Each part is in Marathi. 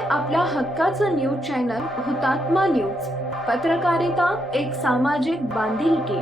आपल्या हक्काचं न्यूज चॅनल हुतात्मा न्यूज? पत्रकारिता एक सामाजिक बांधिलकी.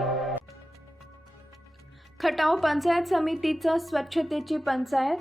खटाव पंचायत समितीचं स्वच्छतेची पंचायत?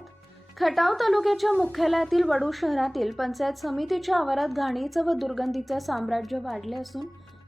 खटाव तालुक्याच्या मुख्यालयातील वडू शहरातील पंचायत समितीच्या आवारात घाणीचं व दुर्गंधीचं साम्राज्य वाढले असून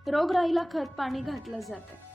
रोगराईला खत पाणी घातलं जातं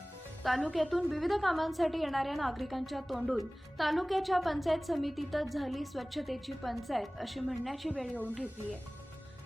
तालुक्यातून विविध कामांसाठी येणाऱ्या नागरिकांच्या तोंडून तालुक्याच्या पंचायत समितीतच झाली स्वच्छतेची पंचायत अशी म्हणण्याची वेळ येऊन ठेपली आहे.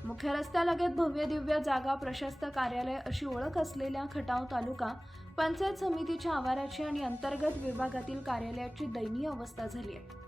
मुख्य रस्त्यालगत भव्य दिव्य जागा प्रशस्त कार्यालय अशी ओळख असलेल्या खटाव तालुका पंचायत समितीच्या आवाराची आणि अंतर्गत विभागातील कार्यालयाची दयनीय अवस्था झाली आहे.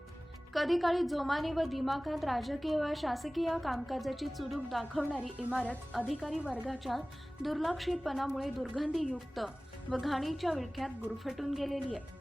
कधी काळी जोमाने व दिमाखात राजकीय व शासकीय कामकाजाची चुरूक दाखवणारी इमारत अधिकारी वर्गाच्या दुर्लक्षितपणामुळे दुर्गंधीयुक्त व घाणीच्या विळख्यात गुरफटून गेलेली आहे.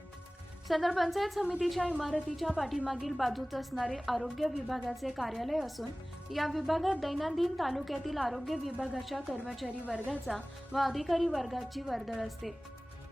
सदर पंचायत समितीच्या इमारतीच्या पाठीमागील बाजूच असणारे आरोग्य विभागाचे कार्यालय असून या विभागात दैनंदिन तालुक्यातील आरोग्य विभागाच्या कर्मचारी वर्गाचा व अधिकारी वर्गाची वर्दळ असते.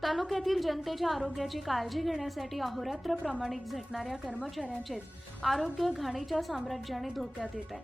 तालुक्यातील जनतेच्या आरोग्याची काळजी घेण्यासाठी अहोरात्र प्रामाणिक झटणाऱ्या कर्मचाऱ्यांचेच आरोग्य घाणीच्या साम्राज्याने धोक्यात येत आहे.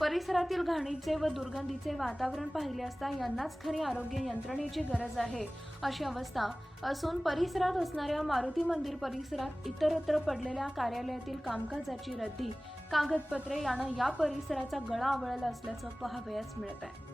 परिसरातील घाणीचे व दुर्गंधीचे वातावरण पाहिले असता यांनाच खरी आरोग्य यंत्रणेची गरज आहे. अशी अवस्था असून परिसरात असणाऱ्या मारुती मंदिर परिसरात इतरत्र पडलेल्या कार्यालयातील कामकाजाची रद्दी कागदपत्रे यानं या परिसराचा गळा आवळला असल्याचं पाहावयास मिळत आहे.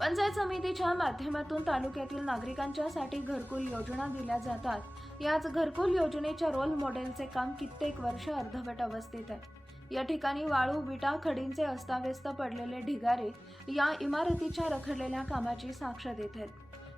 पंचायत समितीच्या माध्यमातून तालुक्यातील नागरिकांच्यासाठी घरकुल योजना दिल्या जातात. याच घरकुल योजनेच्या रोल मॉडेलचे काम कित्येक वर्ष अर्धवट अवस्थेत आहे. या ठिकाणी वाळू विटा खडींचे अस्ताव्यस्त पडलेले ढिगारे या इमारतीच्या रखडलेल्या कामाची साक्ष देत आहेत.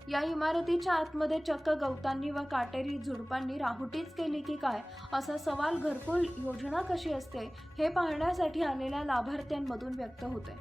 या इमारतीच्या आतमध्ये चक्क गवतांनी व काटेरी झुडपांनी राहुटीच केली की काय असा सवाल घरकुल योजना कशी असते हे पाहण्यासाठी आलेल्या लाभार्थ्यांमधून व्यक्त होते.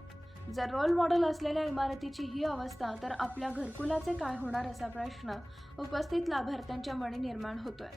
जर रोल मॉडेल असलेल्या इमारतीची ही अवस्था तर आपल्या घरकुलाचे काय होणार असा प्रश्न उपस्थित लाभार्थ्यांच्या मनी निर्माण होतोय.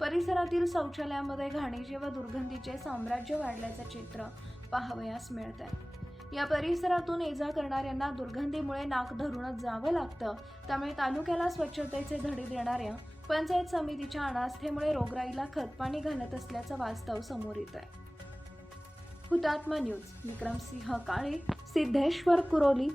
परिसरातील शौचालयामध्ये घाणीचे व दुर्गंधीचे साम्राज्य वाढल्याचे चित्र पाहावयास मिळत आहे या परिसरातून ये जा करणाऱ्यांना दुर्गंधीमुळे नाक धरूनच जावं लागतं. त्यामुळे तालुक्याला स्वच्छतेचे धडे देणाऱ्या पंचायत समितीच्या अनास्थेमुळे रोगराईला खतपाणी घालत असल्याचं वास्तव समोर येत आहे हुतात्मा न्यूज विक्रमसिंह काळे सिद्धेश्वर कुरोली